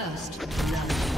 First blood.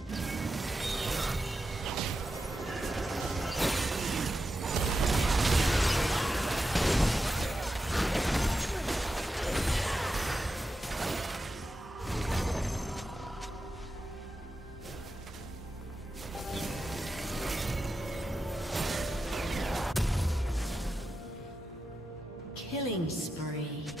Killing spree.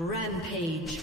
Rampage.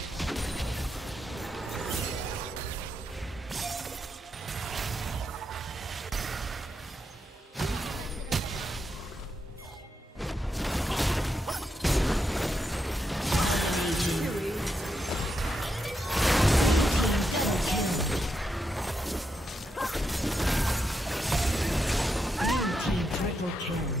Team kill.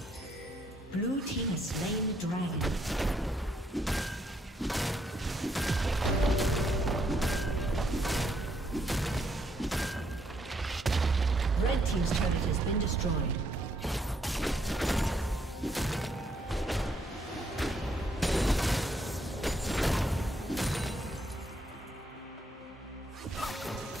Let's go.